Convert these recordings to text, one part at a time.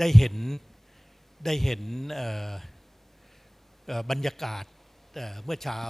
ได้เห็นได้เห็นบรรยากาศเมื่อเช้า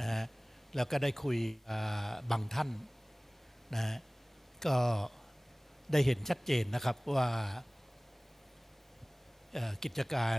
นะฮะแล้วก็ได้คุยบางท่านนะฮะก็ได้เห็นชัดเจนนะครับว่ากิจการ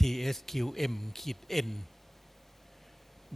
TSQM ขีด N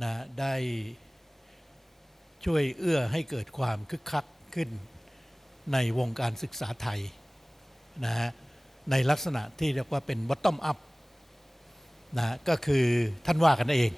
นะได้ช่วยเอื้อให้เกิดความคึกคักขึ้นในวงการศึกษาไทย นะฮะในลักษณะที่เรียกว่าเป็น bottom up นะฮะก็คือท่านว่ากันเอง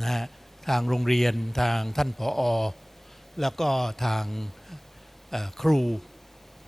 นะฮะทางโรงเรียนทางท่านผออแล้วก็ทางครู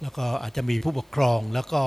แล้วก็อาจจะมีผู้ปกครองแล้วก็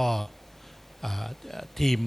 ทีม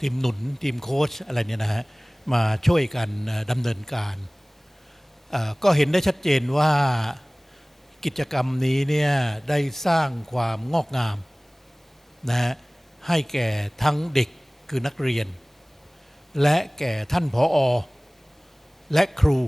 ทีมหนุนทีมโค้ชอะไรเนี่ยนะฮะมาช่วยกันดำเนินการ ก็เห็นได้ชัดเจนว่า กิจกรรมนี้เนี่ยได้สร้างความงอกงามนะฮะให้แก่ทั้งเด็กคือนักเรียน และแก่ท่านผออและครู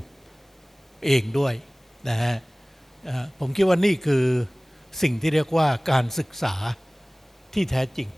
เองด้วยนะฮะผมคิดว่านี่คือสิ่งที่เรียกว่าการศึกษาที่แท้จริง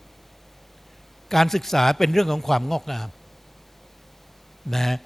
การศึกษาเป็นเรื่องของความงอกงามนะฮะ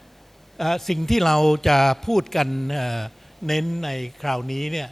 สิ่งที่เราจะพูดกันเน้นในคราวนี้เนี่ย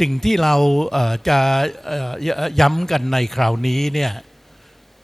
สิ่งที่เราเจะย้ำกันในคราวนี้เนี่ย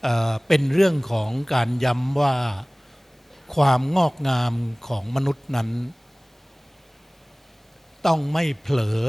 เเป็นเรื่องของการย้ำว่าความงอกงามของมนุษย์นั้น ต้องไม่เผลอ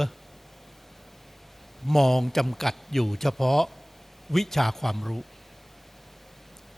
มองจำกัดอยู่เฉพาะวิชาความรู้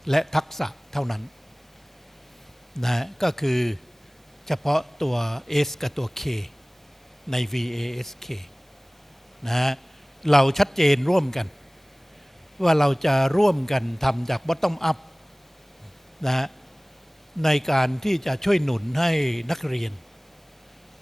และทักษะเท่านั้นนะก็คือเฉพาะตัว S กับตัว K ใน VASK นะฮะเราชัดเจนร่วมกัน ว่าเราจะร่วมกันทำจาก bottom up นะฮะในการที่จะช่วยหนุนให้นักเรียน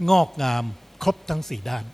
งอกงามครบทั้งสี่ด้าน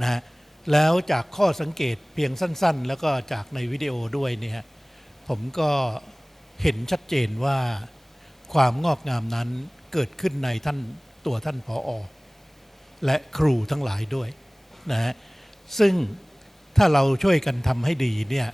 นะฮะแล้วจากข้อสังเกตเพียงสั้น ๆ แล้วก็จากในวิดีโอด้วยเนี่ยผมก็เห็นชัดเจนว่าความงอกงามนั้นเกิดขึ้นในท่านตัวท่านผออและครูทั้งหลายด้วย นะฮะซึ่งถ้าเราช่วยกันทำให้ดีเนี่ย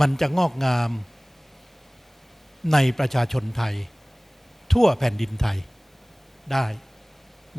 มันจะงอกงามในประชาชนไทย ทั่วแผ่นดินไทยได้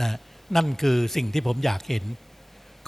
นะนั่นคือสิ่งที่ผมอยากเห็น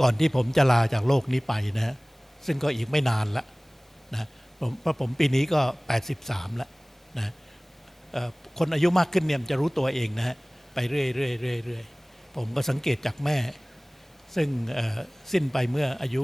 ก่อนที่ผมจะลาจากโลกนี้ไปนะฮะซึ่งก็อีกไม่นานละนะผมเพราะผมปีนี้ก็ 83 แล้วนะคนอายุมากขึ้นเนี่ยจะรู้ตัวเองนะฮะไปเรื่อยๆๆเรื่อยๆผมก็สังเกตจากแม่ ซึ่งสิ้นไปเมื่ออายุ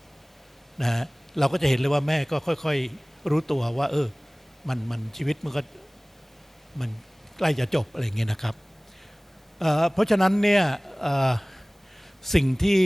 95 นะฮะเราก็จะเห็นเลยว่าแม่ก็ค่อยๆ รู้ตัวว่า เออ มันมันชีวิตมันก็มันใกล้จะจบอะไรเงี้ยนะครับเเพราะฉะนั้นเนี่ยสิ่งที่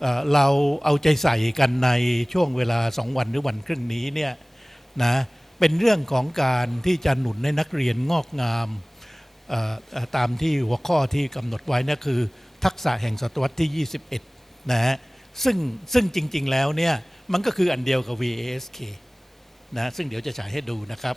เเราเอาใจใส่กันในช่วงเวลาสองวันหรือวันครึ่งนี้เนี่ยนะเป็นเรื่องของการที่จะหนุนให้นักเรียนงอกงามตามที่หัวข้อที่กำหนดไว้นั่นคือ ทักษะแห่งศตวรรษที่ 21 นะฮะซึ่งซึ่งจริง ๆ แล้วเนี่ยมันก็คืออันเดียวกับ VASK นะซึ่งเดี๋ยวจะฉายให้ดูนะครับ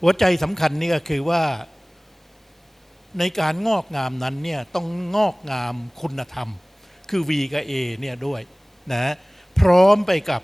หัวใจสำคัญนี่ก็คือว่าในการงอกงามนั้นเนี่ยต้องงอกงามคุณธรรม คือ V กับ A เนี่ยด้วยนะพร้อมไปกับ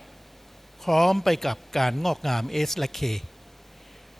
พร้อมไปกับการงอกงาม S และ K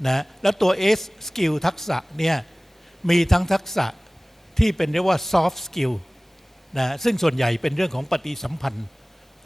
นะแล้วตัว S skill ทักษะเนี่ยมีทั้งทักษะ ที่เป็นเรียกว่า soft skill นะซึ่งส่วนใหญ่เป็นเรื่องของปฏิสัมพันธ์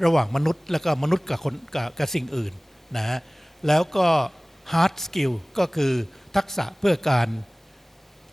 ระหว่างมนุษย์ แล้วก็มนุษย์กับคนกับกับสิ่งอื่นนะแล้วก็ hard skill ก็คือทักษะเพื่อการ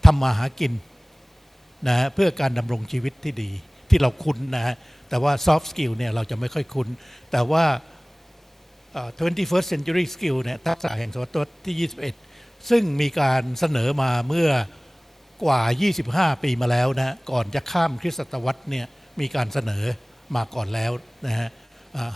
ทำมาหากินนะเพื่อการดำรงชีวิตที่ดีที่เราคุ้นนะฮะแต่ว่า soft skill เนี่ยเราจะไม่ค่อยคุ้น แต่ว่าเอ่อ 21st century skill เนี่ยทักษะแห่งศตวรรษที่ 21 ซึ่งมีการเสนอมาเมื่อ กว่า 25 ปีมาแล้วนะก่อนจะข้ามคริสตศตวรรษเนี่ยมีการเสนอมาก่อนแล้วนะฮะ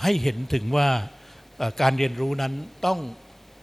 ให้เห็นถึงว่าการเรียนรู้นั้นต้อง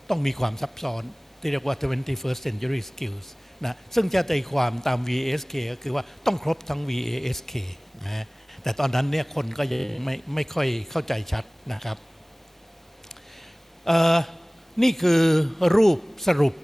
ต้องมีความซับซ้อน ที่เรียกว่า 21st century skills นะซึ่งจะใจความตาม VASK ก็คือว่าต้องครบทั้ง VASK นะฮะแต่ตอนนั้นเนี่ยคนก็ยังไม่ไม่ค่อยเข้าใจชัดนะครับเอ่อนี่คือรูปสรุป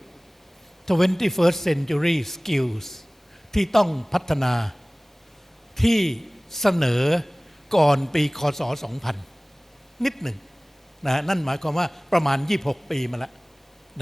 21st century skills ที่ต้องพัฒนาที่เสนอก่อนปีคศ 2000 นิดหนึ่งนะนั่นหมายความว่าประมาณ 26 ปีมาแล้ว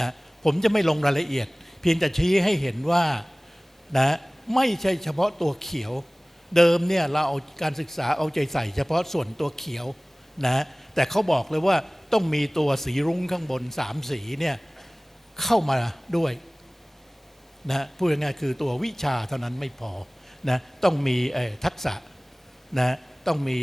นะผมจะไม่ลงรายละเอียด เพียงแต่ชี้ให้เห็นว่านะไม่ใช่เฉพาะตัวเขียว เดิมเนี่ยเราเอาการศึกษาเอาใจใส่เฉพาะส่วนตัวเขียวนะแต่เขาบอกเลยว่าต้องมีตัวสีรุ้งข้างบนสามสีเนี่ยเข้ามาด้วย นะพูดง่ายๆคือตัววิชาเท่านั้นไม่พอนะต้องมีทักษะนะต้องมี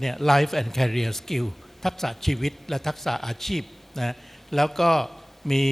เนี่ย life and career skill ทักษะชีวิตและทักษะอาชีพนะแล้วก็มี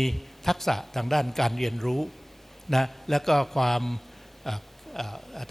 ทักษะทางด้านการเรียนรู้นะแล้วก็ความ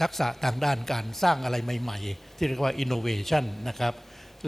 ทักษะทางด้านการสร้างอะไรใหม่ ๆ ที่เรียกว่า innovation นะครับ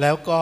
แล้วก็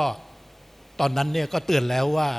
ตอนนั้นเนี่ยก็เตือนแล้วว่า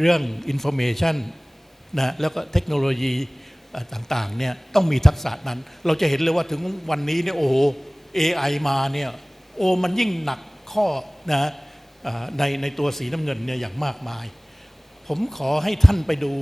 เรื่อง information นะแล้วก็เทคโนโลยี ต่างๆเนี่ยต้องมีทักษะนั้น เราจะเห็นเลยว่าถึงวันนี้เนี่ยโอ้โห AI มาเนี่ยโอ้มันยิ่งหนักข้อนะในในตัวสีน้ำเงินเนี่ยอย่างมากมาย ผมขอให้ท่านไปดู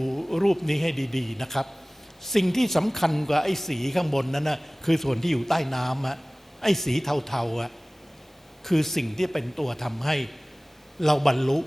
รูปนี้ให้ดี ๆนะครับ สิ่งที่สำคัญกว่าไอ้สีข้างบนนั้นนะคือส่วนที่อยู่ใต้น้ำอะไอ้สีเทาๆอะคือสิ่งที่เป็นตัวทำให้เราบรรลุ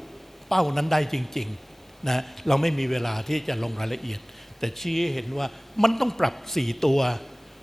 เป้านั้นได้จริงๆนะเราไม่มีเวลาที่จะลงรายละเอียด แต่ชี้ให้เห็นว่ามันต้องปรับสี่ตัว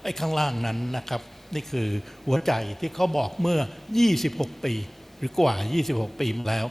ไอ้ข้างล่างนั้นนะครับ นี่คือหัวใจที่เขาบอกเมื่อ 26 ปี หรือกว่า 26 ปีมาแล้ว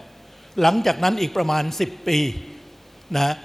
หลังจากนั้นอีกประมาณ 10 ปีนะ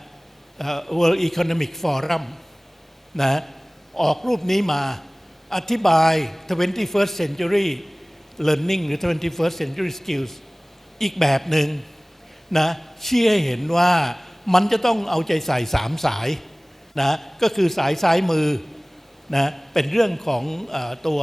เอ่อ World Economic Forum นะออกรูปนี้มาอธิบาย 21st century learning หรือ 21st century skills อีกแบบหนึ่งนะเชี้ให้เห็นว่ามันจะต้องเอาใจใส่สามสาย นะก็คือสายซ้ายมือนะเป็นเรื่องของอตัว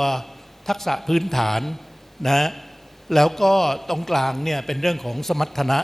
ทักษะพื้นฐานนะแล้วก็ตรงกลางเนี่ยเป็นเรื่องของสมรรถนะ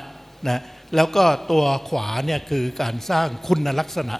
นะแล้วก็ตัวขวาเนี่ยคือการสร้างคุณลักษณะ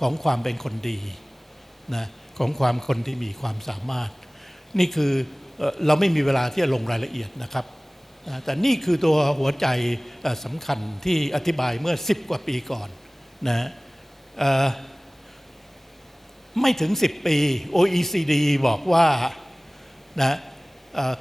ของความเป็นคนดีนะของความคนที่มีความสามารถ นี่คือเราไม่มีเวลาที่จะลงรายละเอียดนะครับแต่นี่คือตัวหัวใจสำคัญที่อธิบายเมื่อ 10 กว่าปีก่อนนะ ไม่ถึง 10 ปี OECD บอกว่านะ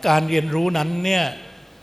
การเรียนรู้นั้นเนี่ย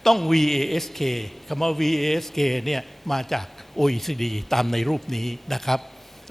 ต้อง VASK คำว่า VASK เนี่ยมาจาก OECD ตามในรูปนี้นะครับ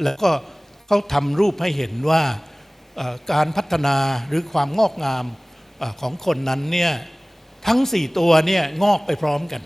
แล้วก็เขาทำรูปให้เห็นว่าการพัฒนาหรือความงอกงามอของคนนั้นเนี่ยทั้ง 4 ตัวเนี่ยงอกไปพร้อมกัน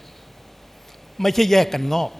ไม่ใช่แยกกันงอก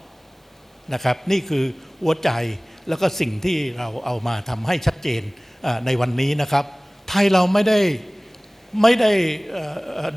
นะครับ นี่คือหัวใจ แล้วก็สิ่งที่เราเอามาทำให้ชัดเจนในวันนี้นะครับ ไทยเราไม่ได้ไม่ได้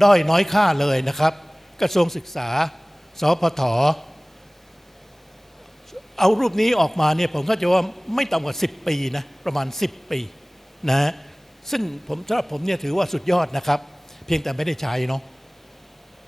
ด้อยน้อยค่าเลยนะครับ กระทรวงศึกษา สพทเอารูปนี้ออกมาเนี่ยผมก็จะว่าไม่ต่ำกว่า 10 ปีนะประมาณ 10 ปีนะซึ่งผมสำหรับผมเนี่ยถือว่าสุดยอดนะครับ เพียงแต่ไม่ได้ใช้เนาะ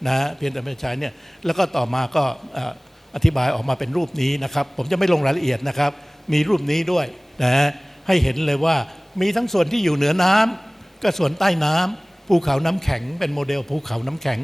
นะเพียงแต่ไม่ได้ใช้เนี่ยแล้วก็ต่อมาก็เอ่ออธิบายออกมาเป็นรูปนี้นะครับ ผมจะไม่ลงรายละเอียดนะครับ มีรูปนี้ด้วยนะให้เห็นเลยว่ามีทั้งส่วนที่อยู่เหนือน้ำก็ส่วนใต้น้ำภูเขาน้ำแข็ง เป็นโมเดลภูเขาน้ำแข็ง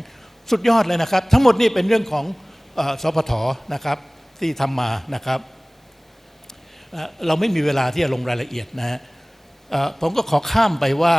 สุดยอดเลยนะครับ ทั้งหมดนี่เป็นเรื่องของเออสพทนะครับที่ทำมานะครับ เราไม่มีเวลาที่จะลงรายละเอียดนะฮะผมก็ขอข้ามไปว่า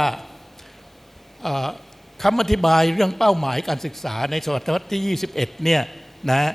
คำอธิบายเรื่องเป้าหมายการศึกษาในศตวรรษที่ 21 เนี่ยนะ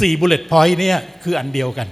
สี่บุลเลตพอยต์เนี่ยคืออันเดียวกัน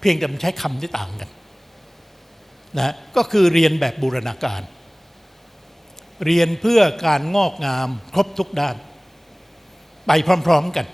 เพียงแต่มันใช้คำที่ต่างกันนะก็คือเรียนแบบบูรณาการ เรียนเพื่อการงอกงามครบทุกด้าน ไปพร้อม ๆกัน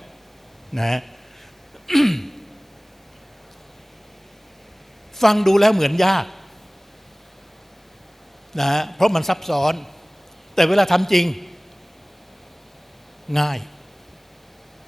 นะฟังดูแล้วเหมือนยากนะฮะเพราะมันซับซ้อน แต่เวลาทำจริงง่าย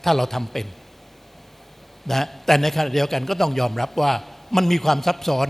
ถ้าเราทำเป็น นะแต่ในขณะเดียวกันก็ต้องยอมรับว่ามันมีความซับซ้อน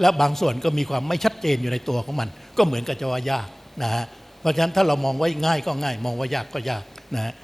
และบางส่วนก็มีความไม่ชัดเจนอยู่ในตัวของมัน ก็เหมือนกับจะว่ายากนะฮะเพราะฉะนั้นถ้าเรามองว่าง่ายก็ง่าย มองว่ายากก็ยากนะฮะ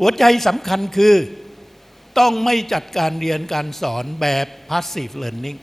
หัวใจสำคัญคือต้องไม่จัดการเรียนการสอนแบบ passive learning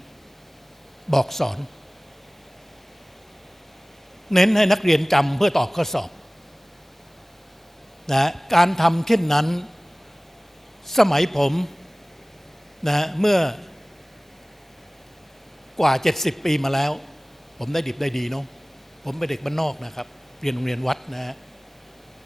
บอกสอน เน้นให้นักเรียนจำเพื่อตอบข้อสอบนะการทำเช่นนั้น สมัยผม นะเมื่อกว่า 70 ปีมาแล้ว ผมได้ดิบได้ดีเนาะผมเป็นเด็กบ้านนอกนะครับ เรียนโรงเรียนวัดนะฮะ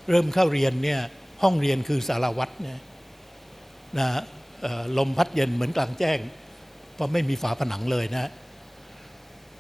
เริ่มเข้าเรียนเนี่ยห้องเรียนคือสารวัตรเนี่ยนะลมพัดเย็นเหมือนกลางแจ้ง เพราะไม่มีฝาผนังเลยนะ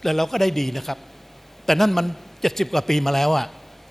แต่เราก็ได้ดีนะครับ แต่นั่นมันเจ็ดสิบกว่าปีมาแล้วอะ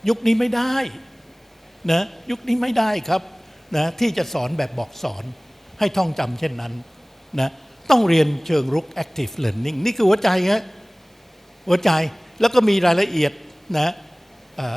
ยุคนี้ไม่ได้นะยุคนี้ไม่ได้ครับนะที่จะสอนแบบบอกสอนให้ท่องจำเช่นนั้น นะต้องเรียนเชิงรุก active learning นี่คือหัวใจฮะหัวใจแล้วก็มีรายละเอียดนะ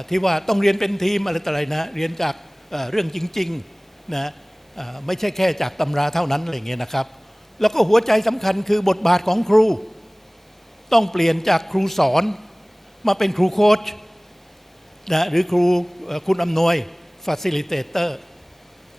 ที่ว่าต้องเรียนเป็นทีมอะไรต่ออะไรนะ เรียนจากเรื่องจริงๆนะไม่ใช่แค่จากตำราเท่านั้นอะไรเงี้ยนะครับ แล้วก็หัวใจสำคัญคือบทบาทของครู ต้องเปลี่ยนจากครูสอนมาเป็นครูโค้ชนะหรือครูคุณอำนวย facilitator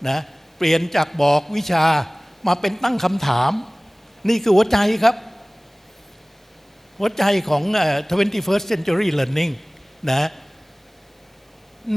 นะเปลี่ยนจากบอกวิชา มาเป็นตั้งคำถาม นี่คือหัวใจครับ หัวใจของ 21st century learning นะ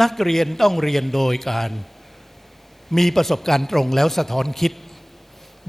นักเรียนต้องเรียนโดยการมีประสบการณ์ตรงแล้วสะท้อนคิด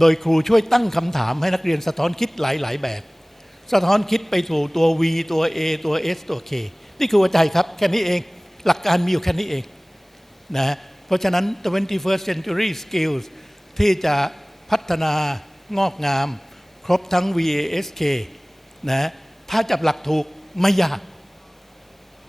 โดยครูช่วยตั้งคำถามให้นักเรียนสะท้อนคิดหลาย ๆ แบบ สะท้อนคิดไปสู่ตัว V ตัว A ตัว S ตัว K นี่คือหัวใจครับ แค่นี้เอง หลักการมีอยู่แค่นี้เองนะเพราะฉะนั้น 21st century skills ที่จะ พัฒนางอกงาม ครบทั้ง VASK นะถ้าจับหลักถูกไม่ยาก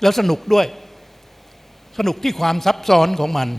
แล้วสนุกด้วย สนุกที่ความซับซ้อนของมัน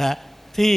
นะที่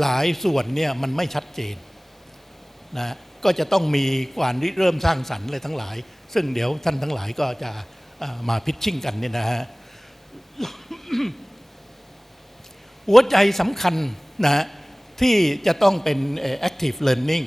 หลายส่วนเนี่ยมันไม่ชัดเจนนะก็จะต้องมีการเริ่มสร้างสรรค์อะไรทั้งหลาย ซึ่งเดี๋ยวท่านทั้งหลายก็จะมาพิชชิ่งกันเนี่ยนะฮะหัวใจสำคัญนะ ที่จะต้องเป็น active learning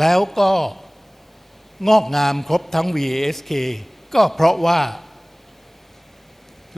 แล้วก็งอกงามครบทั้ง VASK ก็เพราะว่า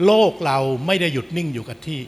โลกเราไม่ได้หยุดนิ่งอยู่กับที่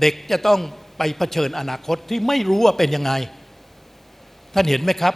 เด็กจะต้องไปเผชิญอนาคตที่ไม่รู้ว่าเป็นยังไง ท่านเห็นไหมครับ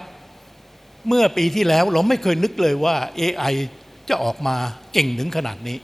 เมื่อปีที่แล้วเราไม่เคยนึกเลยว่า AI จะออกมาเก่งถึงขนาดนี้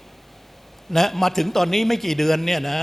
นะมาถึงตอนนี้ไม่กี่เดือนเนี่ยนะ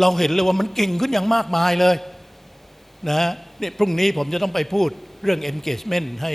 เราเห็นเลยว่ามันเก่งขึ้นอย่างมากมายเลยนะเนี่ยพรุ่งนี้ผมจะต้องไปพูดเรื่อง engagement ให้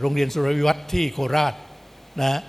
โรงเรียนสุรวิวัฒน์ที่โคราชนะ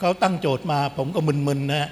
เขาตั้งโจทย์มาผมก็มึนๆนะ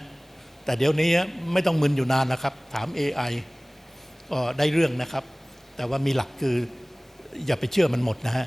แต่เดี๋ยวนี้ไม่ต้องมึนอยู่นานนะครับ ถาม AI ก็ได้เรื่องนะครับ แต่ว่ามีหลักคืออย่าไปเชื่อมันหมดนะฮะ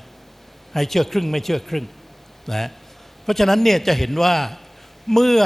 ให้เชื่อครึ่งไม่เชื่อครึ่งนะเพราะฉะนั้นเนี่ยจะเห็นว่าเมื่อ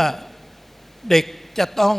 เด็กจะต้อง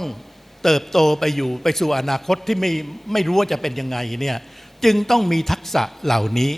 เติบโตไปอยู่ไปสู่อนาคตที่ไม่ไม่รู้ว่าจะเป็นยังไงเนี่ยจึงต้องมีทักษะเหล่านี้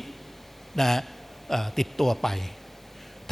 นะติดตัวไป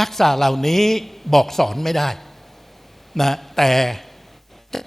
ทักษะเหล่านี้บอกสอนไม่ได้นะแต่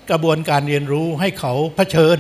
กระบวนการเรียนรู้ให้เขาเผชิญ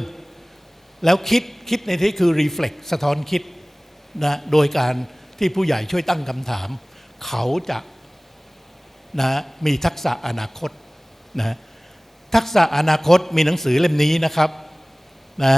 แล้วคิดคิดในที่คือ reflect สะท้อนคิดนะโดยการที่ผู้ใหญ่ช่วยตั้งคำถาม เขาจะนะมีทักษะอนาคตนะ ทักษะอนาคตมีหนังสือเล่มนี้นะครับนะ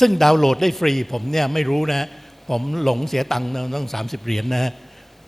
ซึ่งดาวน์โหลดได้ฟรี ผมเนี่ยไม่รู้นะ ผมหลงเสียตังค์ต้องสามสิบเหรียญนะ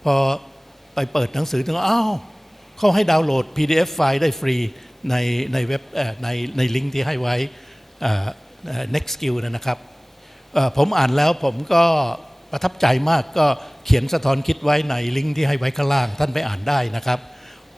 พอไปเปิดหนังสือถึงอ้าวเขาให้ดาวน์โหลด PDF ไฟล์ได้ฟรีในในเว็บในในลิงก์ที่ให้ไว้ next skill นะครับผมอ่านแล้วผมก็ประทับใจมากก็เขียนสะท้อนคิดไว้ในลิงก์ที่ให้ไว้ข้างล่าง ท่านไปอ่านได้นะครับ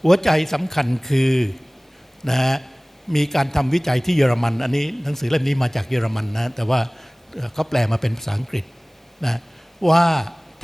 หัวใจสำคัญคือนะฮะ มีการทำวิจัยที่เยอรมัน อันนี้หนังสือเล่มนี้มาจากเยอรมันนะ แต่ว่าเขาแปลมาเป็นภาษาอังกฤษนะว่า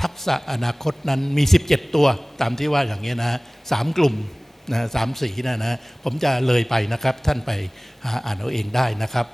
ทักษะอนาคตนั้นมี 17 ตัวตามที่ว่าอย่างนี้ยนะสามกลุ่มนะสามสีนะนะผมจะเลยไปนะครับ ท่านไปหาอ่านเอาเองได้นะครับ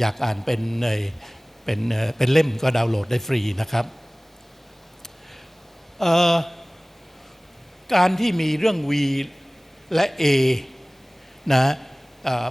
อยากอ่านเป็นเอ่อเป็นเป็นเล่มก็ดาวน์โหลดได้ฟรีนะครับการที่มีเรื่อง V และ A นะ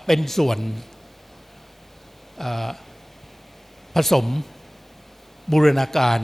เป็นส่วนผสมบูรณาการ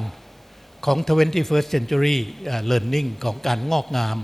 ของ 21st century เอ่อ learning ของการงอกงาม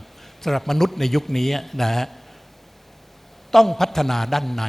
สำหรับมนุษย์ในยุคนี้นะฮะต้องพัฒนาด้านใน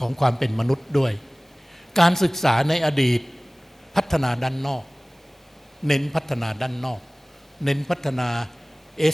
ของความเป็นมนุษย์ด้วย การศึกษาในอดีตพัฒนาด้านนอก เน้นพัฒนาด้านนอก เน้นพัฒนา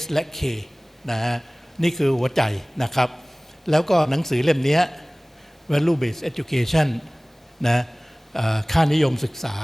S และ K นะฮะนี่คือหัวใจนะครับ แล้วก็หนังสือเล่มนี้ value based education นะค่านิยมศึกษา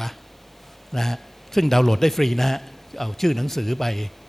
นะฮะซึ่งดาวน์โหลดได้ฟรีนะฮะเอาชื่อหนังสือไป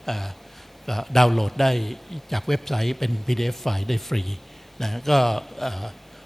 อดาวน์โหลดได้จากเว็บไซต์เป็น PDF ไฟล์ได้ฟรีนะก็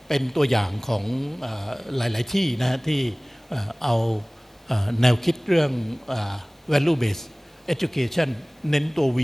เป็นตัวอย่างของอหลาย ๆ ที่นะที่เอาแนวคิดเรื่อง value based education เน้นตัว V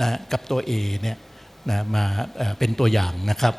นะกับตัว A เนี่ย นะมาเป็นตัวอย่างนะครับ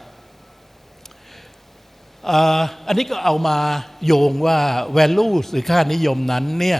อันนี้ก็เอามาโยงว่า value หรือค่านิยมนั้นเนี่ย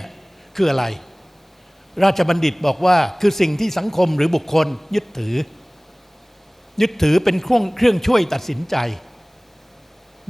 คืออะไร ราชบัณฑิตบอกว่าคือสิ่งที่สังคมหรือบุคคลยึดถือ ยึดถือเป็นเครื่องเครื่องช่วยตัดสินใจ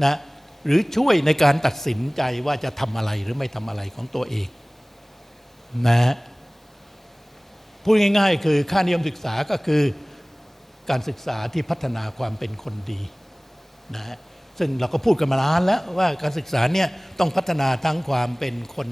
นะหรือช่วยในการตัดสินใจว่าจะทำอะไรหรือไม่ทำอะไรของตัวเองนะพูดง่าย ๆ คือค่านิยมศึกษาก็คือ การศึกษาที่พัฒนาความเป็นคนดีนะฮะซึ่งเราก็พูดกันมานานแล้วว่าการศึกษาเนี่ยต้องพัฒนาทั้งความเป็นคน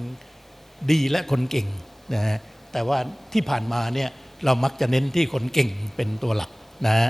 ดีและคนเก่งนะฮะแต่ว่าที่ผ่านมาเนี่ยเรามักจะเน้นที่คนเก่งเป็นตัวหลักนะฮะ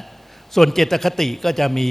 ส่วนเจตคติก็จะมี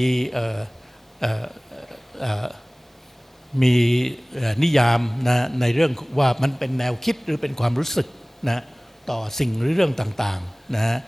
มีนิยามนะในเรื่องว่ามันเป็นแนวคิดหรือเป็นความรู้สึกนะต่อสิ่งหรือเรื่องต่างๆนะฮะ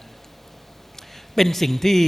เป็นสิ่งที่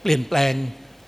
เปลี่ยนแปลง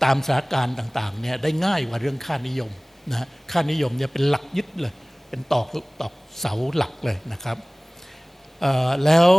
ตามสถานการณ์ต่างๆเนี่ยได้ง่ายกว่าเรื่องค่านิยมนะค่านิยมเนี่ยเป็นหลักยึดเลย เป็นตอกตอกเสาหลักเลยนะครับแล้ว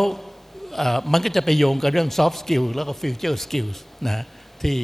มันก็จะไปโยงกับเรื่อง soft skill แล้วก็ future skills นะที่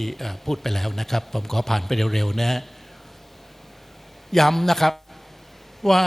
พูดไปแล้วนะครับ ผมขอผ่านไปเร็วๆนะย้ำนะครับว่า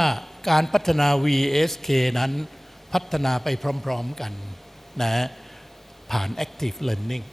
การพัฒนา VSK นั้น พัฒนาไปพร้อมๆกันนะผ่าน active learning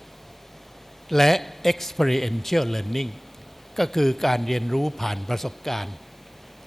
และ experiential learning ก็คือการเรียนรู้ผ่านประสบการณ์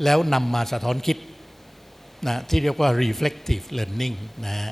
แล้วนำมาสะท้อนคิดนะที่เรียกว่า reflective learning นะฮะ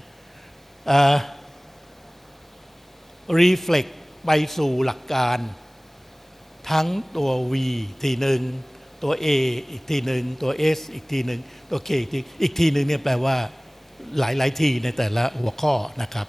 reflect ไปสู่หลักการ ทั้งตัว V ทีหนึ่งตัว A อีกทีหนึ่งตัว S อีกทีหนึ่งตัว K อีกทีอีกทีหนึ่งเนี่ยแปลว่า หลายหลายๆทีในแต่ละหัวข้อนะครับ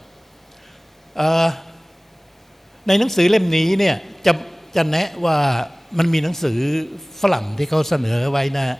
ในหนังสือเล่มนี้เนี่ยจะจะแนะว่ามันมีหนังสือฝรั่งที่เขาเสนอไว้นะ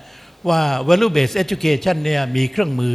ว่า value based education เนี่ยมีเครื่องมือ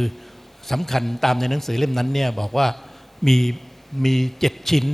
สำคัญตามในหนังสือเล่มนั้นเนี่ยบอกว่ามีมีเจ็ดชิ้น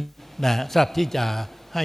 นะสำหรับที่จะให้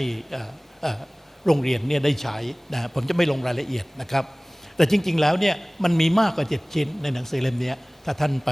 โรงเรียนเนี่ยได้ใช้นะผมจะไม่ลงรายละเอียดนะครับ แต่จริง ๆ แล้วเนี่ยมันมีมากกว่า7ชิ้นในหนังสือเล่มนี้ ถ้าท่านไป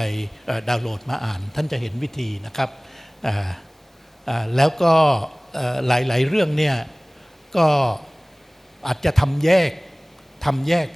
ดาวน์โหลดมาอ่าน ท่านจะเห็นวิธีนะครับแล้วก็หลายๆเรื่องเนี่ยก็อาจจะทำแยกทำแยก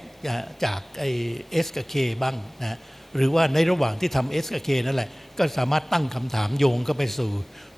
จากไอเอสกับเคบ้างนะหรือว่าในระหว่างที่ทำเอสกับเคนั่นแหละ ก็สามารถตั้งคำถามโยงเข้าไปสู่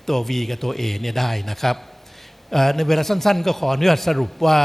ตัว V กับตัว A เนี่ยได้นะครับในเวลาสั้นๆ ก็ขออนุญาตสรุปว่า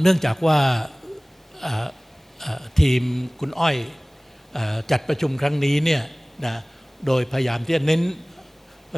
เนื่องจากว่า ทีมคุณอ้อยจัดประชุมครั้งนี้เนี่ยนะโดยพยายามที่จะเน้น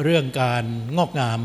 เรื่องการงอกงาม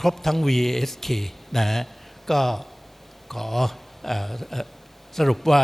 ครบทั้ง VSK นะฮะก็ขอเอ่อเอ่อสรุปว่า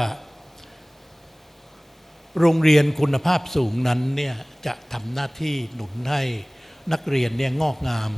โรงเรียนคุณภาพสูงนั้นเนี่ยจะทำหน้าที่หนุนให้นักเรียนเนี่ยงอกงาม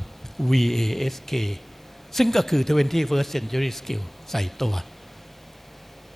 VASK ซึ่งก็คือ 21st century skill ใส่ตัว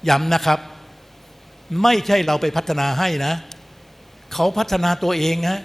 ย้ำนะครับ ไม่ใช่เราไปพัฒนาให้นะ เขาพัฒนาตัวเองฮะ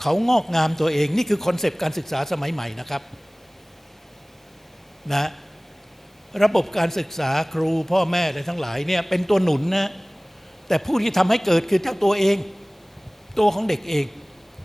เขางอกงามตัวเอง นี่คือคอนเซปต์การศึกษาสมัยใหม่นะครับนะระบบการศึกษาครูพ่อแม่อะไรทั้งหลายเนี่ยเป็นตัวหนุนนะแต่ผู้ที่ทำให้เกิดคือเจ้าตัวเอง ตัวของเด็กเอง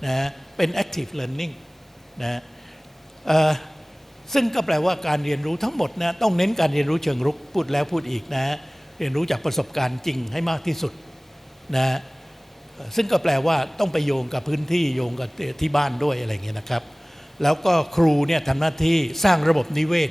นะเป็น active learning นะซึ่งก็แปลว่าการเรียนรู้ทั้งหมดนะต้องเน้นการเรียนรู้เชิงรุกพูดแล้วพูดอีกนะ เรียนรู้จากประสบการณ์จริงให้มากที่สุดนะซึ่งก็แปลว่าต้องไปโยงกับพื้นที่โยงกับที่บ้านด้วยอะไรเงี้ยนะครับ แล้วก็ครูเนี่ยทำหน้าที่สร้างระบบนิเวศ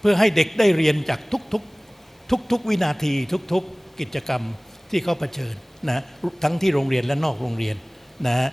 เพื่อให้เด็กได้เรียนจากทุกๆ ทุก ๆ วินาทีทุก ๆ กิจกรรมที่เขาเผชิญนะทั้งที่โรงเรียนและนอกโรงเรียนนะ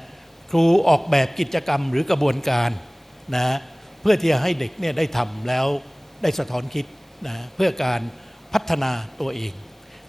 ครูออกแบบกิจกรรมหรือกระบวนการนะเพื่อที่จะให้เด็กเนี่ยได้ทำแล้วได้สะท้อนคิดนะเพื่อการ พัฒนาตัวเอง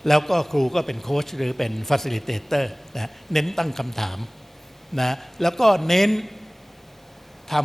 แล้วก็ครูก็เป็นโค้ชหรือเป็นฟ a ซิลิเตเตอร์นะเน้นตั้งคำถามนะแล้วก็เน้นทำ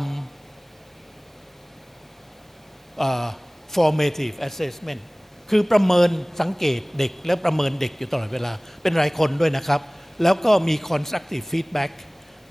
formative assessment คือประเมินสังเกตเด็กและประเมินเด็กอยู่ตลอดเวลา เป็นรายคนด้วยนะครับ แล้วก็มี constructive feedback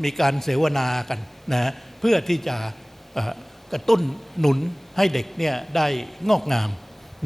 มีการเสวนากันนะเพื่อที่จะกระตุ้นหนุนให้เด็กเนี่ยได้งอกงาม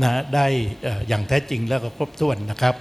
นะได้อย่างแท้จริงแล้วก็ครบถ้วนนะครับ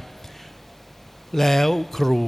แล้วครู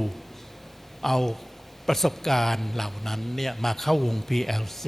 เอาประสบการณ์เหล่านั้นเนี่ยมาเข้าวง PLC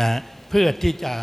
นะเพื่อที่จะ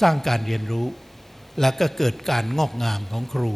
สร้างการเรียนรู้ แล้วก็เกิดการงอกงามของครู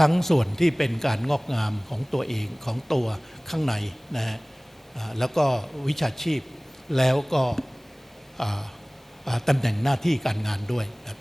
ทั้งส่วนที่เป็นการงอกงามของตัวเองของตัวข้างในนะฮะแล้วก็วิชาชีพแล้วก็ตำแหน่งหน้าที่การงานด้วยครั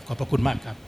บขอบพระคุณมากครับ